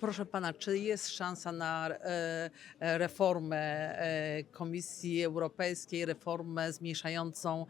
Proszę pana, czy jest szansa na e, e, reformę e, Komisji Europejskiej, reformę zmniejszającą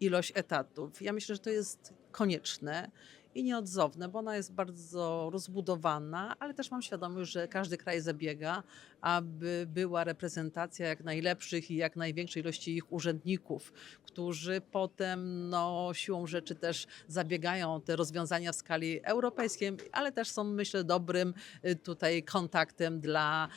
ilość etatów? Ja myślę, że to jest konieczne i nieodzowne, bo ona jest bardzo rozbudowana, ale też mam świadomość, że każdy kraj zabiega, aby była reprezentacja jak najlepszych i jak największej ilości ich urzędników, którzy potem no, siłą rzeczy też zabiegają o te rozwiązania w skali europejskiej, ale też są myślę dobrym y, tutaj kontaktem dla,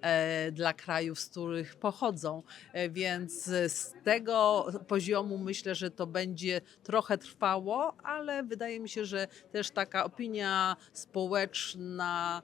e, dla krajów, z których pochodzą. E, Więc z tego poziomu myślę, że to będzie trochę trwało, ale wydaje mi się, że też taka opinia społeczna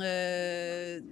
e,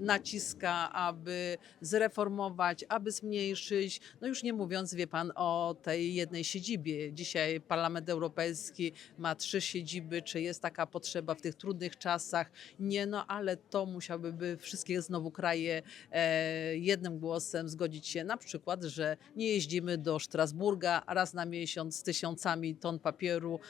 naciska, aby zreformować, aby zmniejszyć. No już nie mówiąc, wie pan, o tej jednej siedzibie. Dzisiaj Parlament Europejski ma trzy siedziby. Czy jest taka potrzeba w tych trudnych czasach? Nie, no ale to musiałyby wszystkie znowu kraje e, jednym głosem zgodzić się na przykład, że nie jeździmy do Strasburga raz na miesiąc z tysiącami ton papieru,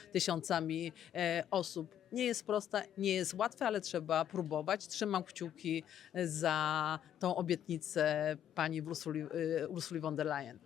tysiącami e, osób. Nie jest proste, nie jest łatwe, ale trzeba próbować. Trzymam kciuki za tą obietnicę pani Ursuli, y, Ursuli von der Leyen.